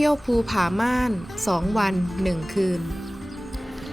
เที่ยวภูผาม่าน 2 วัน 1 คืน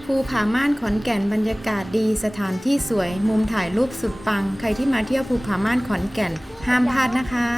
ภูผาม่านขอนแก่นบรรยากาศดีสถานที่สวย มุมถ่ายรูปสุดปัง ใครที่มาเที่ยวภูผาม่านขอนแก่น ห้ามพลาดนะคะ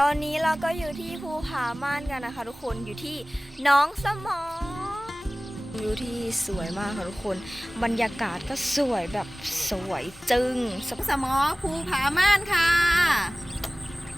ตอนนี้เราก็อยู่ที่ภูผาม่านกันนะคะ ทุกคนอยู่ที่หน้องสมอวิวที่สวยมากค่ะทุกคน บรรยากาศก็สวยแบบสวยจึงสสมอภูผาม่านค่ะ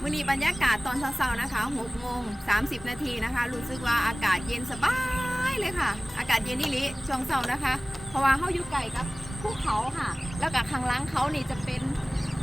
วันนี้บรรยากาศตอนเช้าๆนะคะ6โมง30นาทีนะคะ รู้สึกว่าอากาศเย็นสบายเลยค่ะ อากาศเย็นนี่ลิช่วงเช้านะคะ เพราะว่าเขาอยู่ไกลกับภูเขาค่ะ แล้วกับข้างล่างเขานี่จะเป็น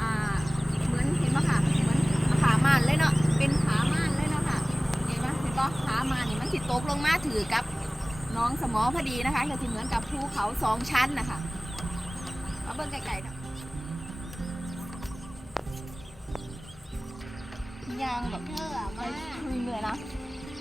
อ่าเหมือนเห็นปะค่ะเหมือนผาม่านเลยเนาะเป็นผาม่านเลยเนาะค่ะเห็นปะเห็นปะผาม่านนี่มันติดตกลงมาถือกับน้องสมอพอดีนะคะก็จะเหมือนกับภูเขาสองชั้นนะคะมาเบิ่งไกลๆนะ ยางแบบเธอมาคุยเหนื่อยนะ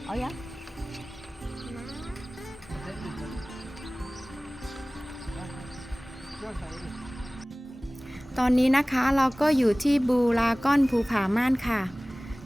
เอายังตอนนี้นะคะเราก็อยู่ที่บูราก้อนภูผาม่านค่ะ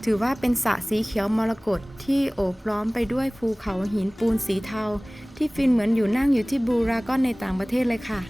ถือว่าเป็นสระสีเขียวมรกตที่โอบล้อมไปด้วยภูเขาหินปูนสีเทา ที่ฟินเหมือนอยู่นั่งอยู่ที่บูราก้อนในต่างประเทศเลยค่ะ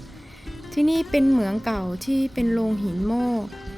ที่นี่เป็นเหมืองเก่าที่เป็นโรงหินโม่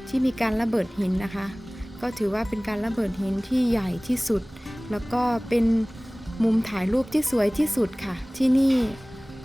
ที่มีการระเบิดหินนะคะ ก็ถือว่าเป็นการระเบิดหินที่ใหญ่ที่สุด แล้วก็เป็นมุมถ่ายรูปที่สวยที่สุดค่ะ ที่นี่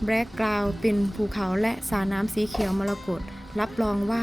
แบล็กกราวเป็นภูเขาและสระน้ำสีเขียวมรกตรับรองว่า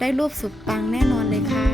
ได้รูปสุดปังแน่นอนเลยค่ะ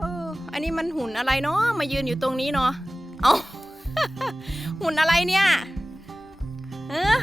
อออันนี้มันหุ่นอะไรเนาะมายืนอยู่ตรงนี้เนาะเอาหุ่นอะไรเนี่ยเออ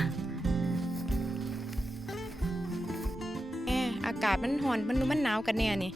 ากาศมันห่อนมันดูมันหนาวกันเนี่ยนี่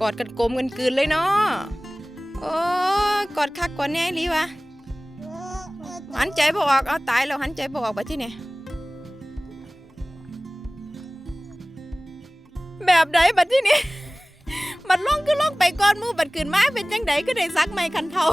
กอดกันกลมกันกืนเลยเนาะโอ้กอดคักกอดแน่อีหลีวะหันใจบอกเอาตายแล้วหันใจบอกไปที่เนี่ยแบบใดบัดที่นี่บัดล่องคือล่องไปก้อนหมูบัดขืนไมาเป็นจังไดก็ได้ซักไม่คันเทา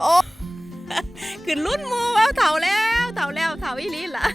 โอ้ขึ้นรุ่นมูแล้วเถาแล้วเถาแล้วเถาอีลีล่ะ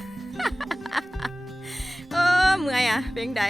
เมื่อยอะเป็นได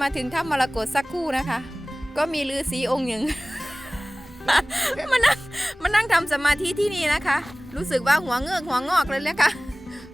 มาถึงถ้ำมรกตสักคู่นะคะ ก็มีฤาษีองค์หนึ่งมานั่งมานั่งทำสมาธิที่นี่นะคะ รู้สึกว่าหัวเงือกหัวงอกเลยเลยค่ะ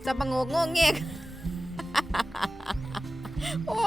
จะประงกโงงเงกโอ้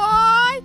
ย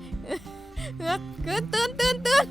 เงือกเกินตื่นตื่นตื่น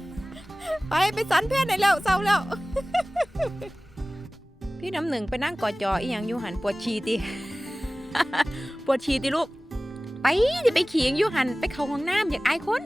ไปไปสันเพศไหนแล้วเศร้าแล้ว พี่น้ำหนึ่งไปนั่งกอดจออีหยังอยู่หันปวดฉี่ติ ปวดฉี่ติลูก ไปจะไปขี่อยู่หันไปเข้าห้องน้ำอยากอายคน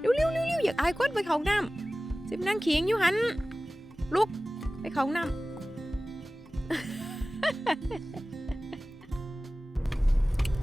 เร็วเร็วเร็วเร็วอยากอายคนไปเข้าห้องน้ำสิบนั่งขี่อยู่หันลูกไปเข้าห้องน้ำ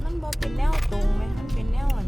มันบอเป็นแนวตรงไหมมันเป็นแนวอัน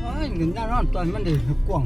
โอ้ยเงินด้านนอนตอนมันเดือดกว้าง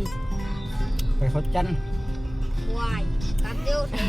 ดีไปเขาจันทร์วายกลับเร็วแท้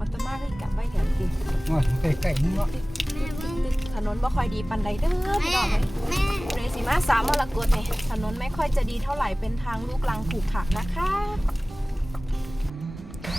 อัตมาได้กลับไปกันดีว่าใกล้ๆนี่เนาะแม่เบิ่งถนนบ่ค่อยดีปันใดเด้อพี่น้องเอ้ยแม่เรซิมาสามมรกตเนี่ยถนนไม่ค่อยจะดีเท่าไหร่เป็นทางลูกลังผูกผักนะคะ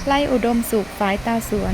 ไล่อุดมสุขฝายตาสวน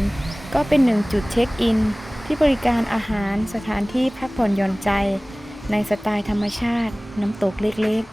ก็เป็นหนึ่งจุดเช็คอิน ที่บริการอาหารสถานที่พักผ่อนหย่อนใจ ในสไตล์ธรรมชาติน้ำตกเล็ก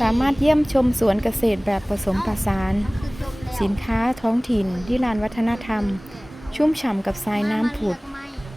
สามารถเยี่ยมชมสวนเกษตรแบบผสมผสาน สินค้าท้องถิ่นที่ลานวัฒนธรรม ชุ่มฉ่ำกับทรายน้ำผุด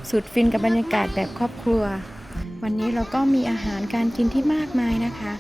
สุดฟินกับบรรยากาศแบบครอบครัว วันนี้เราก็มีอาหารการกินที่มากมายนะคะ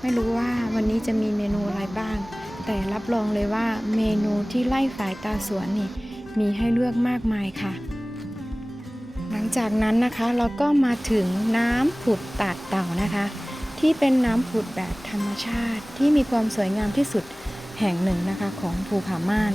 ไม่รู้ว่าวันนี้จะมีเมนูอะไรบ้าง แต่รับรองเลยว่าเมนูที่ไล่ฝ่ายตาสวนนี่มีให้เลือกมากมายค่ะ หลังจากนั้นนะคะเราก็มาถึงน้ำผุดตาดเต่านะคะ ที่เป็นน้ำผุดแบบธรรมชาติที่มีความสวยงามที่สุดแห่งหนึ่งนะคะของภูผาม่าน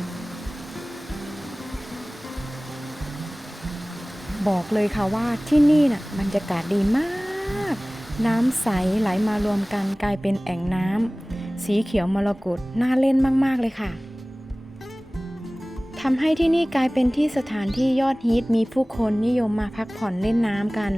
บอกเลยค่ะว่าที่นี่น่ะบรรยากาศดีมาก น้ำใสไหลมารวมกันกลายเป็นแอ่งน้ำสีเขียวมรกตน่าเล่นมาก ๆ เลยค่ะทำให้ที่นี่กลายเป็นที่สถานที่ยอดฮิตมีผู้คนนิยมมาพักผ่อนเล่นน้ำกัน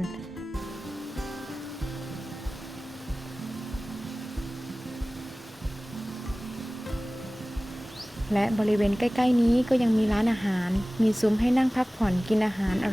และบริเวณใกล้ ๆ นี้ก็ยังมีร้านอาหาร มีซุ้มให้นั่งพักผ่อนกินอาหารอ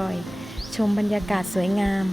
ร่อยๆชมบรรยากาศสวยงาม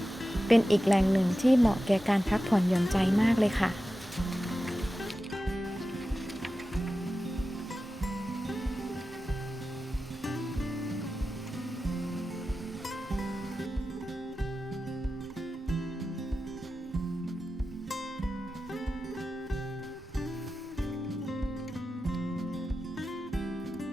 เป็นอีกแหล่งหนึ่งที่เหมาะแก่การพักผ่อนหย่อนใจมากเลยค่ะ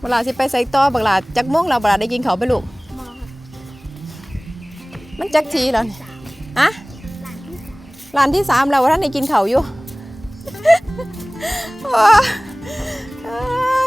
บักหลาสิไปใส่ต่อบักหลาจักม่วงเราบักหลาได้กินเขาวไปลูกมันจักทีแล้วนี่อะร้านที่สามแล้วว่าท่านได้กินเขาวอยู่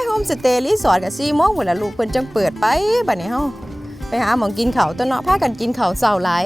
โฮมสเตย์รีสอร์ทกับซีโมงหมดแล้วลูกเพิ่นจังเปิดไปบัดนี้เฮาไปหาหมองกินเขาวตัวเนาะพากันกินเขาวเช้าหลาย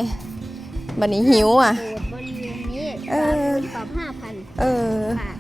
บัดนี้หิวอะโดดบริเวณนี้เออปรับห้าพันเออบาท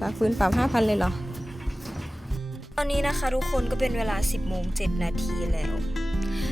ฝากฟื้นปรับ5,000เลยเหรอต อนนี้นะคะทุกคนก็เป็นเวลา 10โมง7นาทีแล้ว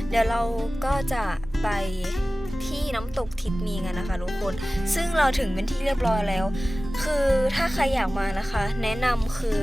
เดี๋ยวเราก็จะไปที่น้ำตกทิดมีกันนะคะทุกคน ซึ่งเราถึงเป็นที่เรียบร้อยแล้ว คือถ้าใครอยากมานะคะ แนะนำคือ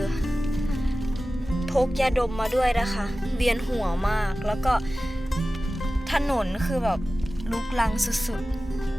พกยาดมมาด้วยนะคะ เวียนหัวมาก แล้วก็ถนนคือแบบลุกลังสุด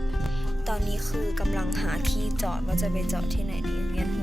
ๆ ตอนนี้คือกำลังหาที่จอดว่าจะไปจอดที่ไหนดีเวียนหัว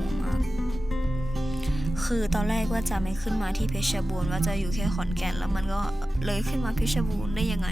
คือตอนแรกว่าจะไม่ขึ้นมาที่เพชรบูรณ์ว่าจะอยู่แค่ขอนแก่นแล้วมันก็เลยขึ้นมาเพชรบูรณ์ได้ยังไง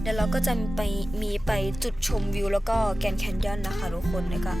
เดี๋ยวเราก็จะไปมีไปจุดชมวิว แล้วก็แกนแคนยอนนะคะทุกคนแล้วก็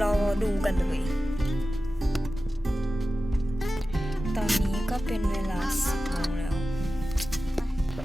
รอดูกันเลย ตอนนี้ก็เป็นเวลา10โมงแล้ว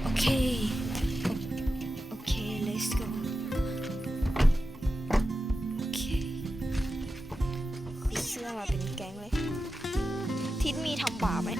โอเค ทิศมีทำบาปไหม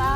ปะ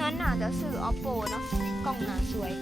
นั้นหนาจะสื่อ oppo เนาะกล้องหนาสวย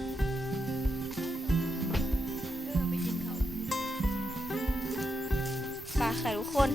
ปลาไข่ทุกคน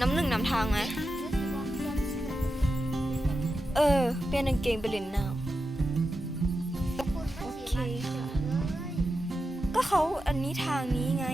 น้ำหนึ่งน้ำทางไหมเออ เปลี่ยนกางเกงไปเล่นน้ำ เขาอันนี้ทางนี้ไง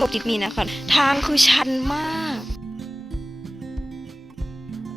บอกติดมีนะคะทางคือชันมาก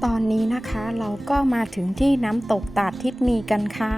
ตอนนี้นะคะเราก็มาถึงที่น้ำตกตาดทิศมีกันค่ะ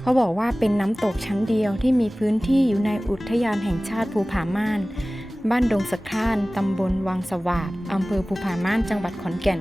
เขาบอกว่าเป็นน้ำตกชั้นเดียวที่มีพื้นที่อยู่ในอุทยานแห่งชาติภูผาม่าน บ้านดงสะข้านตำบลวังสวาดอำเภอภูผาม่านจังหวัดขอนแก่น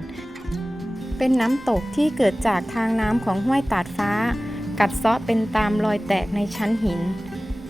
เป็นน้ำตกที่เกิดจากทางน้ำของห้วยตาดฟ้า กัดเซาะเป็นตามรอยแตกในชั้นหิน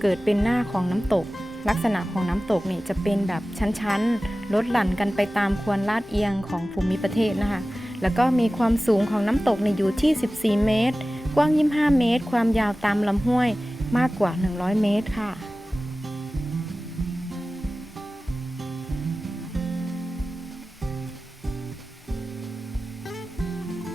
เกิดเป็นหน้าของน้ำตก ลักษณะของน้ำตกเนี่ยจะเป็นแบบชั้นๆลดหลั่นกันไปตามควรลาดเอียงของภูมิประเทศนะคะ แล้วก็มีความสูงของน้ำตกเนี่อยู่ที่ 14 เมตร กว้าง 25 เมตร ความยาวตามลำห้วยมากกว่า 100 เมตรค่ะ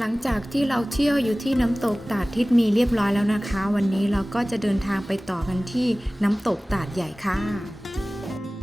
หลังจากที่เราเที่ยวอยู่ที่น้ำตกตาดทิศมีเรียบร้อยแล้วนะคะ วันนี้เราก็จะเดินทางไปต่อกันที่น้ำตกตาดใหญ่ค่ะ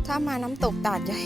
ถ้ามาน้ำตกตาดใหญ่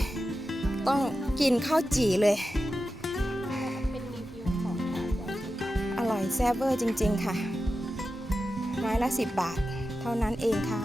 ต้องกินข้าวจี่เลยอร่อยแซ่บเวอร์จริง ๆ ค่ะ ไม้ละ 10 บาท เท่านั้นเองค่ะ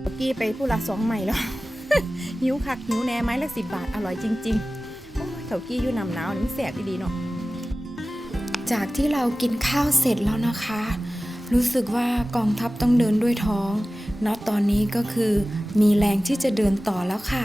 เมื่อกี้ไปผู้ละสองใหม่แล้ว หิวคักหิวแน่ไม้ละสิบบาทอร่อยจริงๆโอ้เถากี้ยู่นำหนาวนี่มันแสบดีๆเนาะจากที่เรากินข้าวเสร็จแล้วนะคะ รู้สึกว่ากองทัพต้องเดินด้วยท้องณตอนนี้ก็คือมีแรงที่จะเดินต่อแล้วค่ะ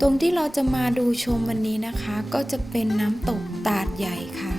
ตรงที่เราจะมาดูชมวันนี้นะคะ ก็จะเป็นน้ำตกตาดใหญ่ค่ะ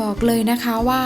บอกเลยนะคะว่า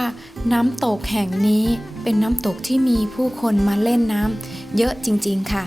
น้ำตกแห่งนี้เป็นน้ำตกที่มีผู้คนมาเล่นน้ำเยอะจริงๆค่ะ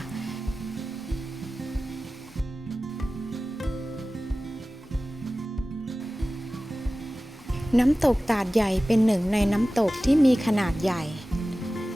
น้ำตกตาดใหญ่เป็นหนึ่งในน้ำตกที่มีขนาดใหญ่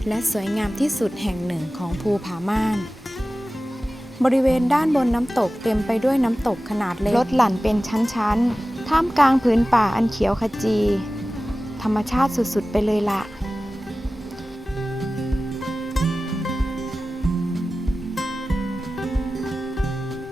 และสวยงามที่สุดแห่งหนึ่งของภูผาม่าน บริเวณด้านบนน้ำตกเต็มไปด้วยน้ำตกขนาดเล็กลดหลั่นเป็นชั้นๆ ท่ามกลางพื้นป่าอันเขียวขจี ธรรมชาติสุดๆ ไปเลยละ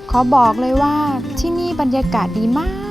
ขอบอกเลยว่าที่นี่บรรยากาศดีมาก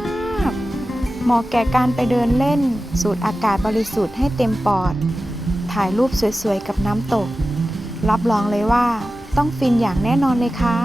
เหมาะแก่การไปเดินเล่น สูดอากาศบริสุทธิ์ให้เต็มปอด ถ่ายรูปสวยๆ กับน้ำตก รับรองเลยว่าต้องฟินอย่างแน่นอนเลยค่ะ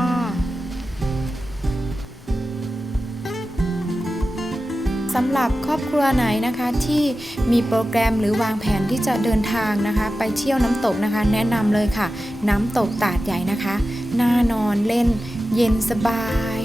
สำหรับครอบครัวไหนนะคะที่มีโปรแกรมหรือวางแผนที่จะเดินทางนะคะ ไปเที่ยวน้ำตกนะคะ แนะนำเลยค่ะ น้ำตกตาดใหญ่นะคะ น่านอนเล่นเย็นสบาย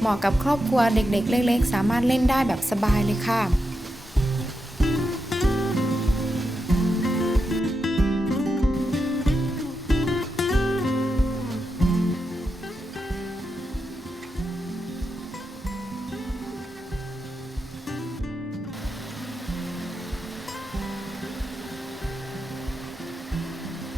เหมาะกับครอบครัวเด็กๆ เล็กๆ สามารถเล่นได้แบบสบายเลยค่ะ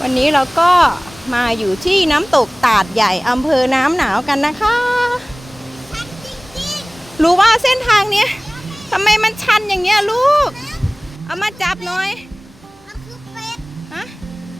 วันนี้เราก็ มาอยู่ที่น้ำตกตาดใหญ่อำเภอน้ำหนาวกันนะคะรู้ว่าเส้นทางเนี้ยทำไมมันชันอย่างเงี้ยลูก เอามาจับหน่อยมันคือเป็ดฮะ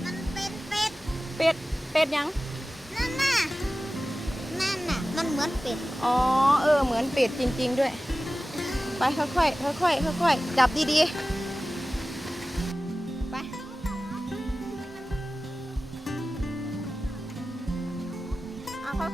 มันเป็นเป็ด เป็ด เป็ดยังนั่นน่ะนั่นน่ะ มันเหมือนเป็ด อ๋อ เออ เหมือนเป็ดจริง ๆ ด้วย ไปค่อยๆ ค่อยๆ ค่อยๆ จับดีๆ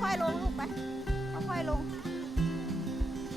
ค่อยๆลงลูกไป ค่อยๆลง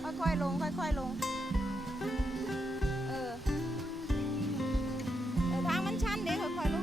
ค่อยๆลง ค่อยๆลง เออ เออทางมันชันเด็กค่อยๆลง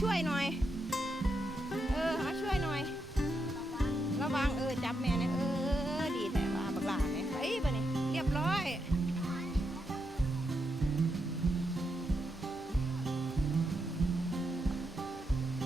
ช่วยหน่อย เออมาช่วยหน่อย ระวังเออจับแม่เนี่ยเออดีแท้ว่าบักหลาเนี่ยไปปะเนี่เรียบร้อย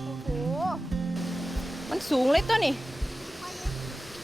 โอ้โหมันสูงเลยตัวนี่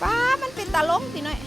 ป้ามันเป็นตาล้มสิหน่อย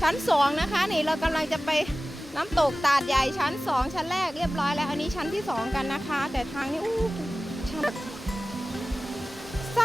ชั้นสองนะคะนี่เรากำลังจะไปน้ำตกตาดใหญ่ชั้นสองชั้นแรกเรียบร้อยแล้ว อันนี้ชั้นที่สองกันนะคะ แต่ทางนี้อู้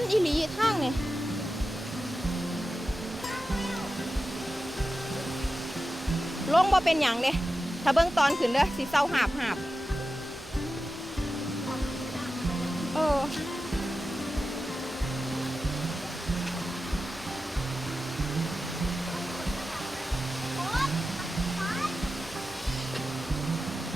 สั้นอีหลีทางนี่ลงมาเป็นอย่างเด้ถ้าเบื้องตอนขึ้นเด้อสิเศร้าหาบหาบเออ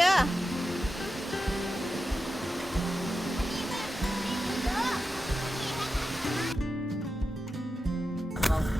เด้อ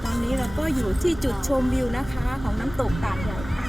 ตอนนี้เราก็อยู่ที่จุดชมวิวนะคะของน้ำตกตาดใหญ่ค่ะ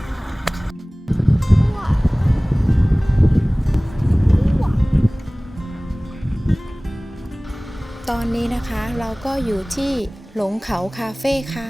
ตอนนี้นะคะเราก็อยู่ที่หลงเขาคาเฟ่ค่ะ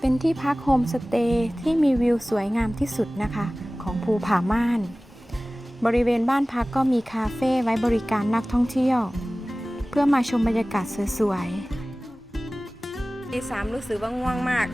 เป็นที่พักโฮมสเตย์ที่มีวิวสวยงามที่สุดนะคะ ของภูผาม่าน บริเวณบ้านพักก็มีคาเฟ่ไว้บริการนักท่องเที่ยว เพื่อมาชมบรรยากาศสวยๆที่สามรู้สึกว่าง่วงมาก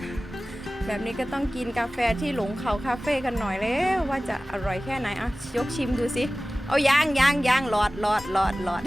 แบบนี้ก็ต้องกินกาแฟที่หลงเขาคาเฟ่กันหน่อยแล้วว่าจะอร่อยแค่ไหนอะยกชิมดูสิเอายางยางยางหลอดหลอดหลอดหลอด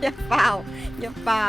อย่าเปล่าอย่าเปล่า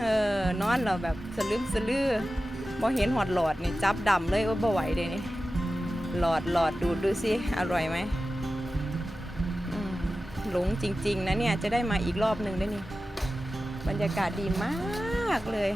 เออนอนเราแบบสลืมสลือบ่เห็นหอดหลอดนี่จับดำเลยว่าบ่ไหวเดยนี่ หลอดหลอดดูดดูสิอร่อยไหมหลงจริง ๆ นะเนี่ย จะได้มาอีกรอบหนึ่งได้นี่ บรรยากาศดีมากเลย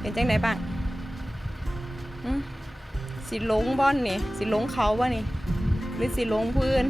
เป็นจังไดบ้างสิหลงบ่อนนี่ สิหลงเขาบ่นี่ หรือสิหลงพื้น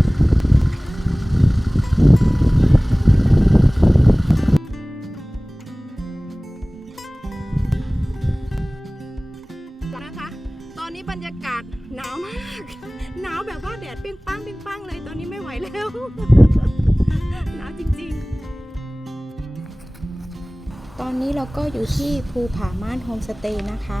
ภูผาม่านโฮมสเตย์นะคะ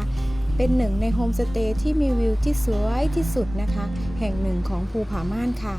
เป็นหนึ่งในโฮมสเตย์ที่มีวิวที่สวยที่สุดนะคะ แห่งหนึ่งของภูผาม่านค่ะ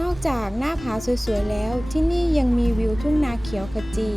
นอกจากหน้าผาสวยๆแล้ว ที่นี่ยังมีวิวทุ่งนาเขียวขจี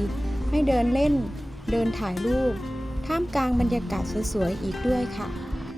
ให้เดินเล่น เดินถ่ายรูป ท่ามกลางบรรยากาศสวยๆอีกด้วยค่ะ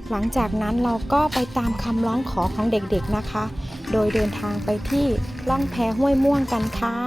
หลังจากนั้นเราก็ไปตามคำร้องขอของเด็กๆนะคะ โดยเดินทางไปที่ล่องแพห้วยม่วงกันค่ะ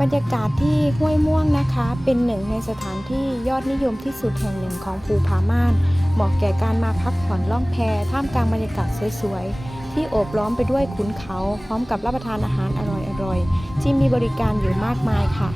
บรรยากาศที่ห้วยม่วงนะคะ เป็นหนึ่งในสถานที่ยอดนิยมที่สุดแห่งหนึ่งของภูผาม่าน เหมาะแก่การมาพักผ่อนล่องแพท่ามกลางบรรยากาศสวยๆ ที่โอบล้อมไปด้วยขุนเขา พร้อมกับรับประทานอาหารอร่อยๆ ที่มีบริการอยู่มากมายค่ะ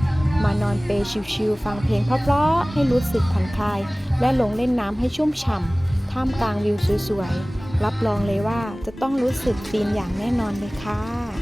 มานอนเปย์ชิลๆฟังเพลงเพราะๆให้รู้สึกผ่อนคลาย และลงเล่นน้ำให้ชุ่มฉ่ำท่ามกลางวิวสวยๆรับรองเลยว่าจะต้องรู้สึกฟินอย่างแน่นอนเลยค่ะ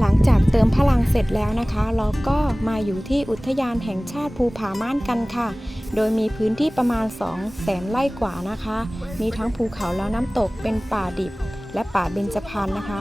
หลังจากเติมพลังเสร็จแล้วนะคะ เราก็มาอยู่ที่อุทยานแห่งชาติภูผาม่านกันค่ะ โดยมีพื้นที่ประมาณ 2 แสนไร่กว่านะคะ มีทั้งภูเขาแล้วน้ำตกเป็นป่าดิบ และป่าเบญจพรรณนะคะ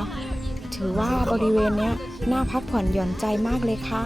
ถือว่าบริเวณนี้น่าพักผ่อนหย่อนใจมากเลยค่ะ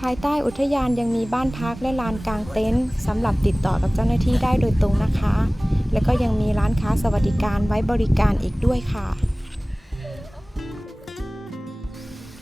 ภายใต้อุทยานยังมีบ้านพักและลานกลางเต็นท์สำหรับติดต่อกับเจ้าหน้าที่ได้โดยตรงนะคะ และก็ยังมีร้านค้าสวัสดิการไว้บริการอีกด้วยค่ะ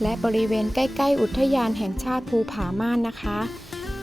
และบริเวณใกล้ ๆ อุทยานแห่งชาติภูผาม่านนะคะ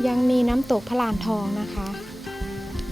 ยังมีน้ำตกพระลานทองนะคะ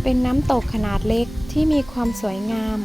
เป็นน้ำตกขนาดเล็กที่มีความสวยงาม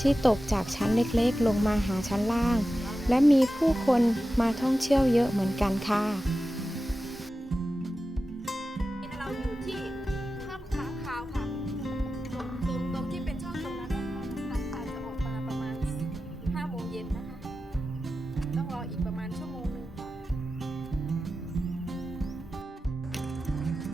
ที่ตกจากชั้นเล็กๆ ลงมาหาชั้นล่าง และมีผู้คนมาท่องเที่ยวเยอะเหมือนกันค่ะ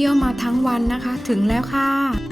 ที่เที่ยวมาทั้งวันนะคะ ถึงแล้วค่ะ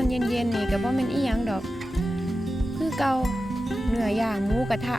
อนเย็นๆนี่กับว่าเป็นอีหยังดอก คือเก่าเนื้อย่างหมูกระทะ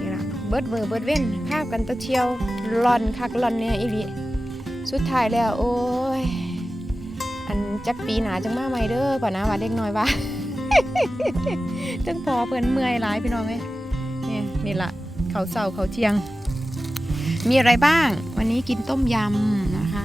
นี่ล่ะเบิดเวอร์เบิดเว้นภาพกันตะเชียวหลอนคักหลอนเนี่ยอีหลีสุดท้ายแล้ว โอ้ย อันจักปีหนาจังมาใหม่เด้อป่ะนะว่าเด็กน้อยว่าจังพอเพิ่นเมื่อยหลายพี่น้องเอ้ยนี่นี่ล่ะเขาเสาเขาเทียง มีอะไรบ้าง วันนี้กินต้มยำนะคะ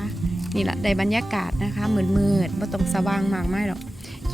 นี่ละได้บรรยากาศนะคะมืดมืดๆบ่ต้องสว่างมากไม่หรอก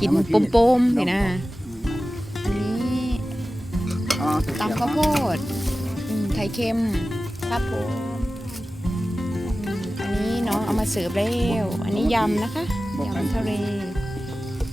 กินปมๆนี่นะ อันนี้อ๋อตำข้าวโพดอืมไข่เค็มครับผมอืมอันนี้น้องเอามาเสิร์ฟแล้ว อันนี้ยำนะคะยำทะเล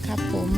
ครับผม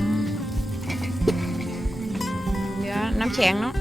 เนื้อน้ำแข็งเนาะ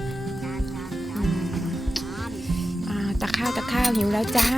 อืมอ่าตะข้าวตะข้าวหิวแล้วจ้า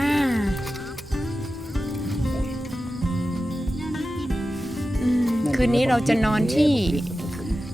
คืนนี้เราจะนอนที่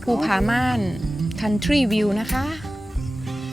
ภูผาม่าน Country View นะคะ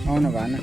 เอาหน่อยหวานนะ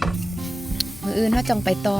มืออื่นเขาจังไปต่อ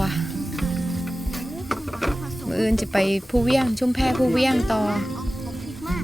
มืออื่นจะไปผู้เวียง ชุ่มแพผู้เวียงต่อเอาผมพริกมาก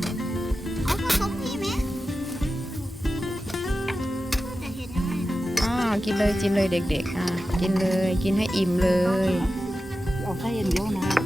เอาผสมพี่ไหมแต่เห็นยังไงนะอ่ากินเลยกินเลยเด็กๆ อ่ากินเลยกินให้อิ่มเลยเอาไส้เย็นเยอะนะอืมเออ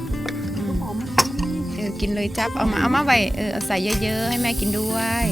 กินเลยจับเอามาเอามาไว้เออเอาใส่เยอะๆให้แม่กินด้วย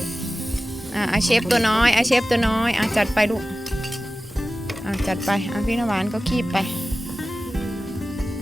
อ่าอาเชฟตัวน้อยอาเชฟตัวน้อยอ่าจัดไปลูกอ่าจัดไปอ่าพี่นหวานก็คีบไป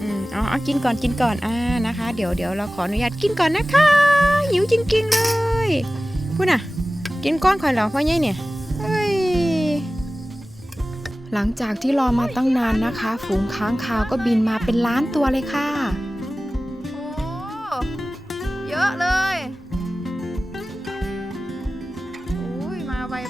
อืมอาเอกินก่อนกินก่อนอ่านะคะ เดี๋ยวเดี๋ยวเราขออนุญาตกินก่อนนะคะ หิวจริงๆเลยพูดน่ะ กินก้อนข่อยเหรอพ่อใหญ่เนี่ยเฮ้ยหลังจากที่รอมาตั้งนานนะคะ ฝูงค้างคาวก็บินมาเป็นล้านตัวเลยค่ะ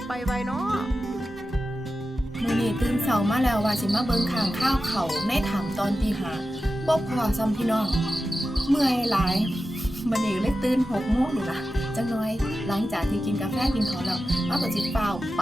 ไปไวเนาะมือนี้ตื่นเสามาแล้วว่าสิมาเบิ่งข้างข้าวเขาในถ้ำตอนตีหาบ่พอซ้ำพี่น้อง เมื่อยหลายมันนี้เลยตื่นหกโมงนี่ล่ะจังน้อยหลังจากที่กินกาแฟกินของแล้วมาก็สิเปล่าไป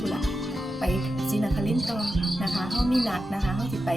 พุ่นล่ะไปศรีนครินต่อนะคะเฮามีนัดนะคะเฮาสิไป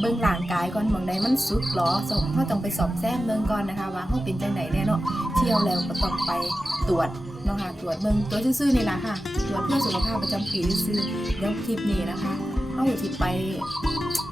เบิ่งร่างกายก่อนมองใดมันสุดหรอส่งเฮาต้องไปสอบแซมเบิ่งก่อนนะคะ ว่าเฮาเป็นจังไดแน่เนาะเที่ยวแล้วก็ต้องไป ตรวจเนาะค่ะตรวจเบิ่งตัวซื่อๆนี่ละค่ะตรวจเพื่อสุขภาพประจำปีซื่อเดี๋ยวคลิปนี้นะคะเอาอยู่ที่ไป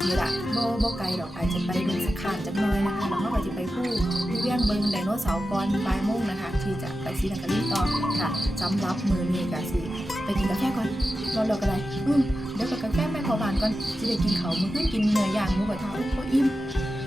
นี่ละบ่บ่ไกลดอกอาจจะไปดูสักขานจักหน่อยนะคะแล้วเราก็จะไปพูดผู้เวียงเบิงไดโนเสาร์ก่อนบ่ายโมงนะคะ ที่จะไปซีนังกะลีต่อค่ะสำหรับมือนี้ก็สิไปกินกาแฟก่อนรอเราก็ได้อืมเดี๋ยวไปกาแฟแม่ขอบานก่อนจะได้กินเขามือขึ้นกินเนื้อย่างหมูกระทะโอ้โหอิ่ม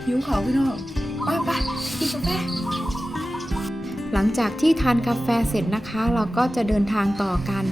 หิวเขาพี่น้องไปไปกินกาแฟ หลังจากที่ทานกาแฟเสร็จนะคะ เราก็จะเดินทางต่อกัน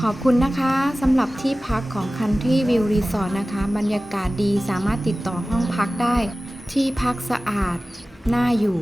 ขอบคุณนะคะสำหรับที่พักของ Country View Resort นะคะ บรรยากาศดีสามารถติดต่อห้องพักได้ ที่พักสะอาดน่าอยู่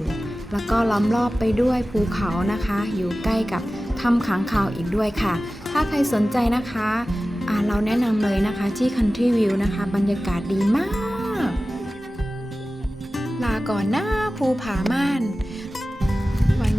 แล้วก็ล้อมรอบไปด้วยภูเขานะคะ อยู่ใกล้กับถ้ำขังข่าวอีกด้วยค่ะ ถ้าใครสนใจนะคะเราแนะนำเลยนะคะที่ Country View นะคะ บรรยากาศดีมาก ลาก่อนหน้าภูผาม่าน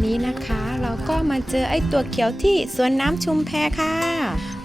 นี้นะคะ เราก็มาเจอไอ้ตัวเขียวที่สวนน้ำชุมแพค่ะ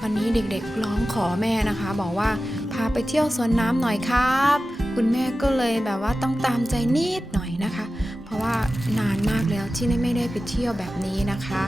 วันนี้เด็กๆร้องขอแม่นะคะ บอกว่าพาไปเที่ยวสวนน้ำหน่อยครับ คุณแม่ก็เลยแบบว่าต้องตามใจนิดหน่อยนะคะ เพราะว่านานมากแล้วที่ไม่ได้ไปเที่ยวแบบนี้นะคะ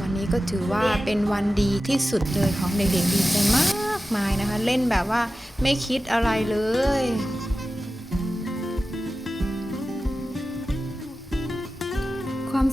วันนี้ก็ถือว่าเป็นวันดีที่สุดเลยของเด็กๆดีใจมากมายนะคะ เล่นแบบว่าไม่คิดอะไรเลย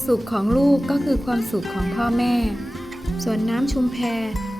สุขของลูกก็คือความสุขของพ่อแม่ สวนน้ำชุมแพ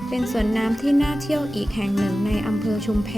เป็นสวนน้ำที่น่าเที่ยวอีกแห่งหนึ่งในอำเภอชุมแพ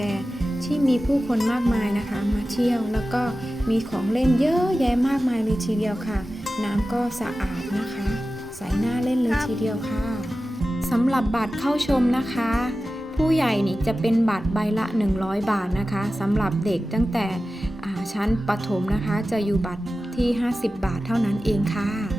ที่มีผู้คนมากมายนะคะ มาเที่ยวแล้วก็มีของเล่นเยอะแยะมากมายเลยทีเดียวค่ะ น้ำก็สะอาดนะคะใสน่าเล่นเลยทีเดียวค่ะสำหรับบัตรเข้าชมนะคะ ผู้ใหญ่นี่จะเป็นบัตรใบละ 100 บาทนะคะสำหรับเด็กตั้งแต่ชั้นประถมนะคะ จะอยู่บัตรที่ 50 บาทเท่านั้นเองค่ะ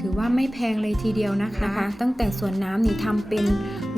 ถือว่าไม่แพงเลยทีเดียวนะคะ ตั้งแต่สวนน้ำนี่ทำเป็น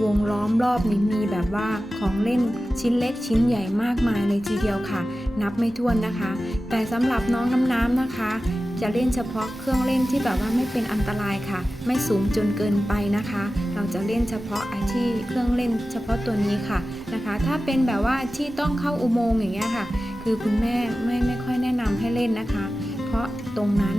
วงล้อมรอบนี่มีแบบว่าของเล่นชิ้นเล็กชิ้นใหญ่มากมายเลยทีเดียวค่ะ นับไม่ถ้วนนะคะ แต่สำหรับน้องน้ำน้ำนะคะ จะเล่นเฉพาะเครื่องเล่นที่แบบว่าไม่เป็นอันตรายค่ะ ไม่สูงจนเกินไปนะคะ เราจะเล่นเฉพาะไอ้ที่เครื่องเล่นเฉพาะตัวนี้ค่ะนะคะ ถ้าเป็นแบบว่าที่ต้องเข้าอุโมงค์อย่างเงี้ยค่ะ คือคุณแม่ไม่ไม่ค่อยแนะนำให้เล่นนะคะ เพราะตรงนั้น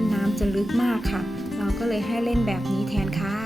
น้ำจะลึกมากค่ะเรา ก็เลยให้เล่นแบบนี้แทนค่ะ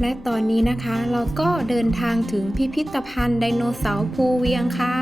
และตอนนี้นะคะเราก็เดินทางถึงพิพิธภัณฑ์ไดโนเสาร์ภูเวียงค่ะ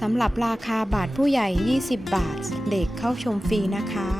สำหรับราคาบาทผู้ใหญ่ 20 บาท เด็กเข้าชมฟรีนะคะ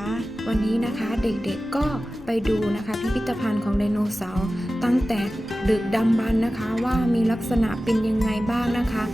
วันนี้นะคะเด็กๆก็ไปดูนะคะพิพิธภัณฑ์ของไดโนเสาร์ตั้งแต่ดึกดำบรรนะคะว่ามีลักษณะเป็นยังไงบ้างนะคะ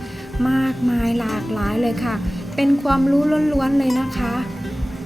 มากมายหลากหลายเลยค่ะ เป็นความรู้ล้วนๆเลยนะคะ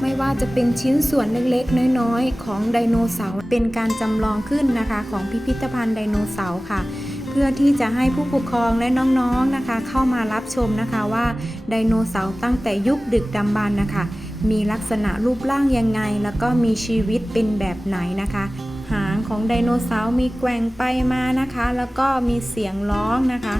ไม่ว่าจะเป็นชิ้นส่วนเล็กๆ น้อยๆ ของไดโนเสาร์เป็นการจำลองขึ้นนะคะของพิพิธภัณฑ์ไดโนเสาร์ค่ะ เพื่อที่จะให้ผู้ปกครองและน้องๆนะคะ เข้ามารับชมนะคะว่าไดโนเสาร์ตั้งแต่ยุคดึกดำบรรพ์นะคะ มีลักษณะรูปร่างยังไง แล้วก็มีชีวิตเป็นแบบไหนนะคะหางของไดโนเสาร์มีแกว่งไปมานะคะ แล้วก็มีเสียงร้องนะคะ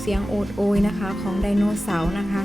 เสียงโอดโอยนะคะของไดโนเสาร์นะคะ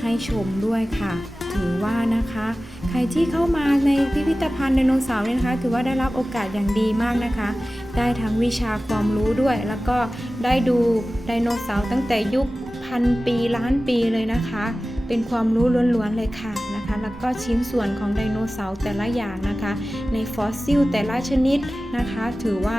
ให้ชมด้วยค่ะ ถือว่านะคะ ใครที่เข้ามาในพิพิธภัณฑ์ไดโนเสาร์เนี่ยนะคะ ถือว่าได้รับโอกาสอย่างดีมากนะคะ ได้ทั้งวิชาความรู้ด้วย แล้วก็ได้ดูไดโนเสาร์ตั้งแต่ยุคพันปีล้านปีเลยนะคะ เป็นความรู้ล้วนๆเลยค่ะนะคะ แล้วก็ชิ้นส่วนของไดโนเสาร์แต่ละอย่างนะคะ ในฟอสซิลแต่ละชนิดนะคะ ถือว่า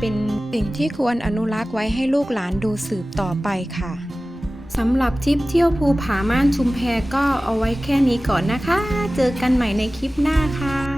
เป็นสิ่งที่ควรอนุรักษ์ไว้ให้ลูกหลานดูสืบต่อไปค่ะ สำหรับทริปเที่ยวภูผาม่านชุมแพก็เอาไว้แค่นี้ก่อนนะคะ เจอกันใหม่ในคลิปหน้าค่ะ